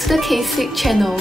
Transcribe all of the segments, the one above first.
to the Kaceique channel.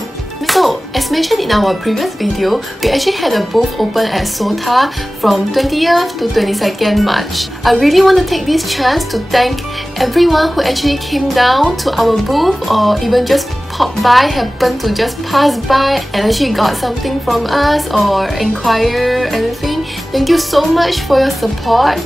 So, as mentioned in our previous video, we actually had a booth open at SOTA from 20th to 22nd March. I really want to take this chance to thank everyone who actually came down to our booth or even just popped by, happened to just pass by and actually got something from us or inquire anything. Thank you so much for your support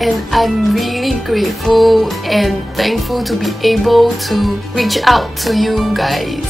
and I'm really grateful and thankful to be able to reach out to you guys.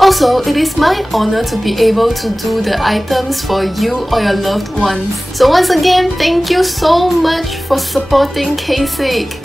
Also, it is my honor to be able to do the items for you or your loved ones. So once again, thank you so much for supporting Kaceique.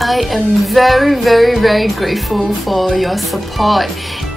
I am very very very grateful for your support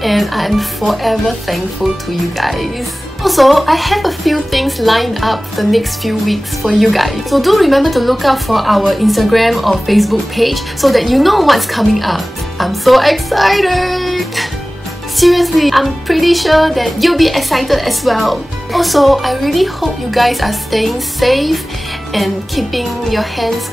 and I'm forever thankful to you guys. Also, I have a few things lined up the next few weeks for you guys. So do remember to look out for our Instagram or Facebook page so that you know what's coming up. I'm so excited! Seriously, I'm pretty sure that you'll be excited as well. Also, I really hope you guys are staying safe and keeping your hands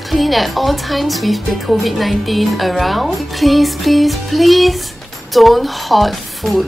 clean at all times with the COVID-19 around. Please, please, please don't hoard food.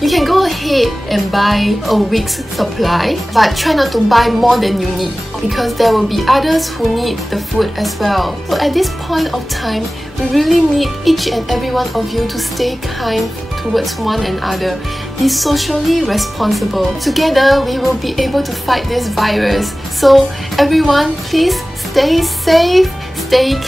You can go ahead and buy a week's supply, but try not to buy more than you need because there will be others who need the food as well. So at this point of time, we really need each and every one of you to stay kind towards one another. Be socially responsible. Together, we will be able to fight this virus. So everyone, please stay safe, stay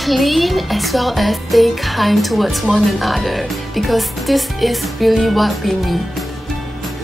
clean, as well as stay kind towards one another because this is really what we need.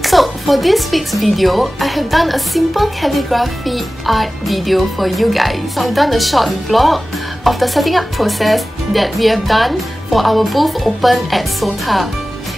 So for this week's video, I have done a simple calligraphy art video for you guys. I've done a short vlog of the setting up process that we have done for our booth open at SOTA.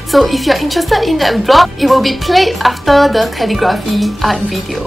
So if you're interested in that vlog, it will be played after the calligraphy art video.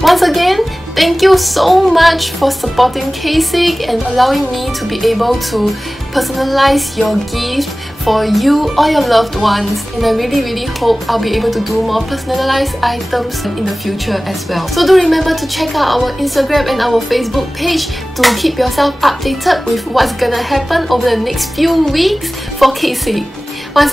Once again, thank you so much for supporting Kaceique and allowing me to be able to personalize your gift for you or your loved ones and I really really hope I'll be able to do more personalized items in the future as well. So do remember to check out our Instagram and our Facebook page to keep yourself updated with what's gonna happen over the next few weeks for Kaceique. Once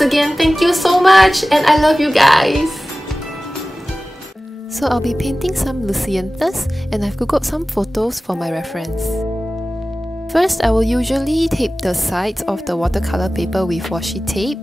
again, thank you so much and I love you guys. So I'll be painting some Lisianthus and I've googled some photos for my reference. First, I will usually tape the sides of the watercolor paper with washi tape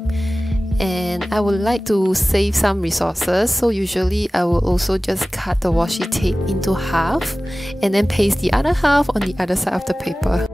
and I would like to save some resources so usually I will also just cut the washi tape into half and then paste the other half on the other side of the paper.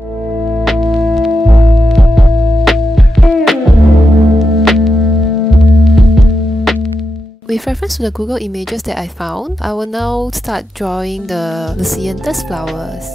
With reference to the Google images that I found, I will now start drawing the Lisianthus flowers.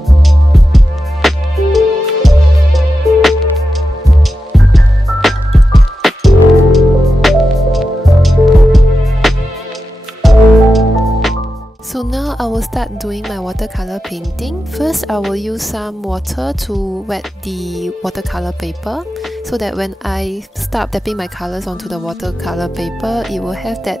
I will start doing my watercolor painting. First I will use some water to wet the watercolor paper so that when I start tapping my colors onto the watercolor paper it will have that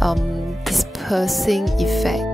um, dispersing effect.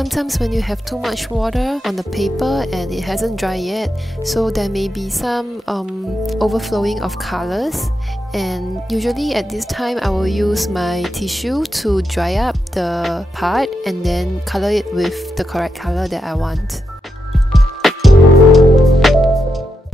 Sometimes when you have too much water on the paper and it hasn't dried yet, so there may be some um, overflowing of colors and usually at this time I will use my tissue to dry up the part and then color it with the correct color that I want.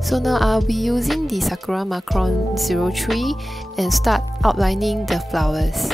So now I'll be using the Sakura Micron 03 and start outlining the flowers.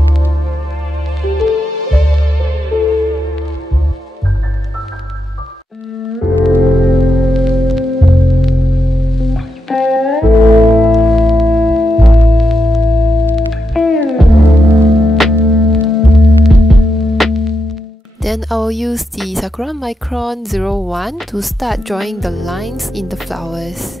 Micron 01 to start drawing the lines in the flowers.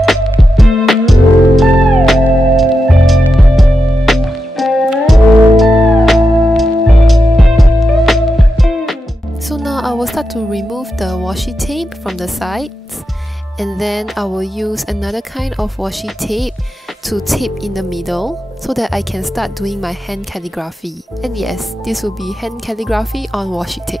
And then I will use another kind of washi tape to tape in the middle so that I can start doing my hand calligraphy. And yes, this will be hand calligraphy on washi tape.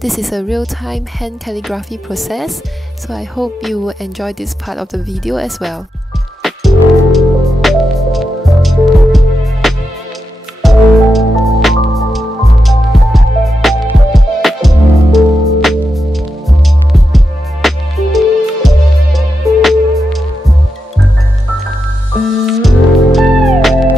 This is a real-time hand calligraphy process, so I hope you will enjoy this part of the video as well.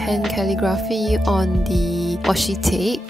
Hand calligraphy on the washi tape.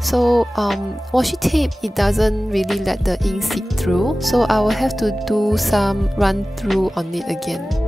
So um, washi tape, it doesn't really let the ink seep through. So I will have to do some run through on it again.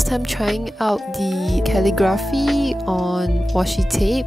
First time trying out the calligraphy on washi tape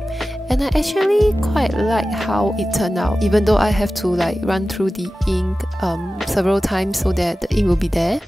and I actually quite like how it turned out even though I have to like run through the ink um, several times so that the ink will be there.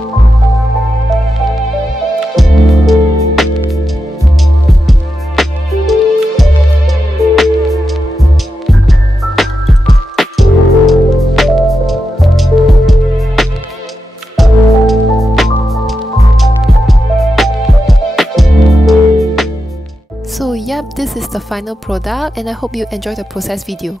Final product and I hope you enjoy the process video.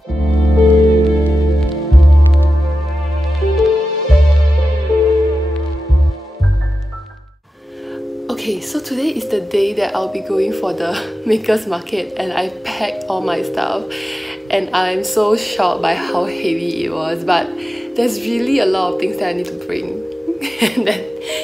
Okay, so today is the day that I'll be going for the Makers Market and I packed all my stuff and I'm so shocked by how heavy it was but there's really a lot of things that I need to bring and then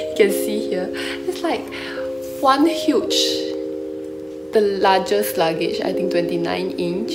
you can see here it's like one huge the largest luggage, I think 29 inch.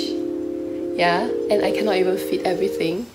Yeah, and I cannot even fit everything.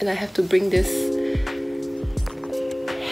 And I have to bring this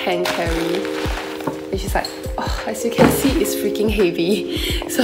hand carry. And she's like, oh, as you can see, it's freaking heavy. So,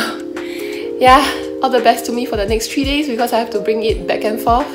yeah, all the best to me for the next three days because I have to bring it back and forth.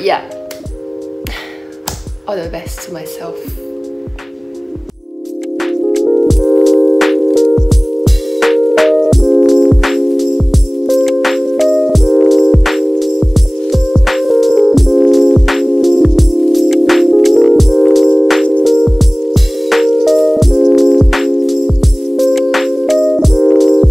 Yeah, all the best to myself.